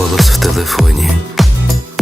голос в телефоні.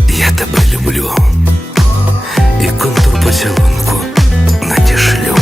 Я тебе люблю. І контур поцілунку надішлю.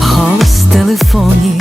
Голос в телефоні,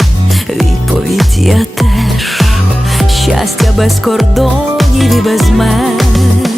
відповідь я теж. Щастя без кордонів і без меж.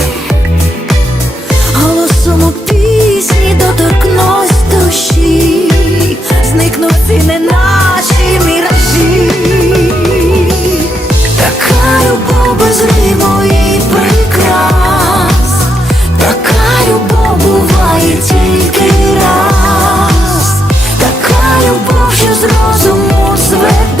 що з розуму зведе.